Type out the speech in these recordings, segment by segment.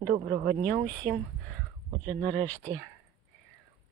Доброго дня усім. Отже, нарешті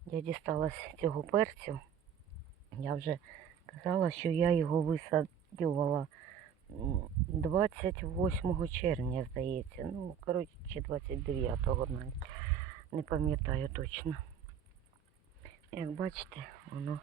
я дісталась цього перцю. Я вже казала, що я його висаджувала м, 28 червня, здається. Ну, коротше, чи 29-го навіть. Не пам'ятаю точно. Як бачите, воно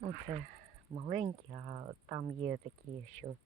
ну, це маленьке, а там є такі, що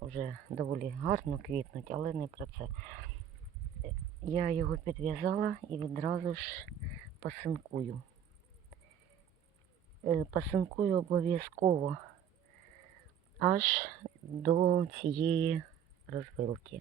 вже доволі гарно квітнуть, але не про це. Я його підв'язала і відразу ж пасинкую. Е, Пасинкую обов'язково аж до цієї розвилки.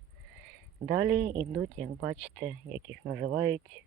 Далі йдуть, як бачите, як їх називають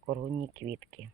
коронні квітки.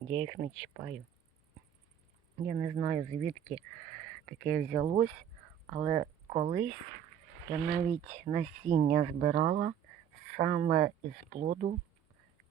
Я їх не чіпаю. Я не знаю, звідки таке взялось, але колись я навіть насіння збирала саме із плоду,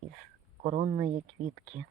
із коронної квітки.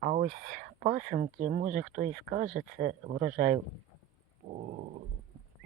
А ось пасинки, може хто і скаже, це врожай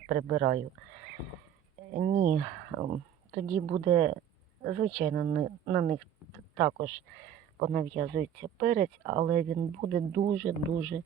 прибираю. Ні, ем, тоді буде, звичайно, на них також понав'язується перець, але він буде дуже-дуже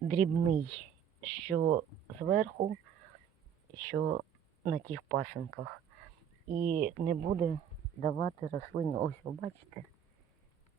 дрібний, що зверху, що на тих пасинках. І не буде давати рослині. Ось, ви бачите?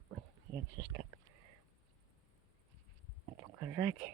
Ой, як же ж так показати.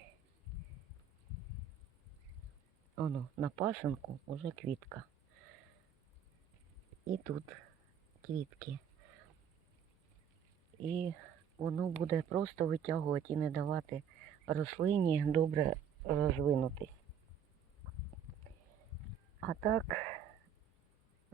Оно, на пасинку уже квітка. І тут квітки. І воно буде просто витягувати і не давати рослині добре розвинутись. А так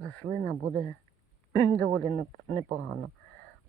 рослина буде доволі непогано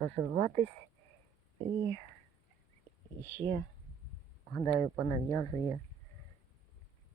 розвиватись і ще, гадаю, понав'язує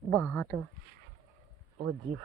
багато плодів.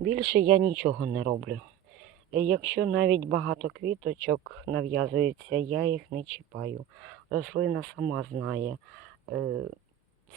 Більше я нічого не роблю. Якщо навіть багато квіточок нав'язується, я їх не чіпаю. Рослина сама знає, е,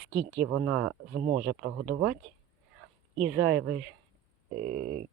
скільки вона зможе прогодувати, і зайві е,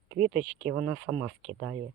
квіточки вона сама скидає.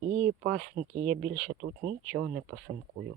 І пасинки я більше тут нічого не пасинкую.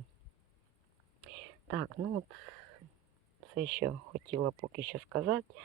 Так, ну от все, що хотіла поки що сказати,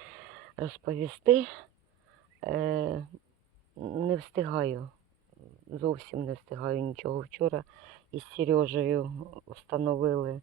розповісти. Е, не встигаю, зовсім не встигаю нічого. Вчора із Сережею встановили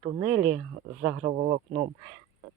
тунелі з агроволокном.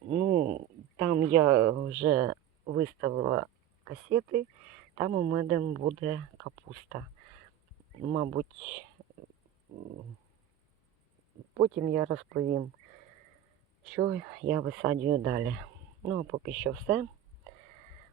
Ну, там я вже виставила касети, там у мене буде капуста. Мабуть, потім я розповім, що я висаджую далі. Ну, а поки що все.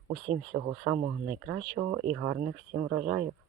Усім всього самого найкращого і гарних всім врожаїв.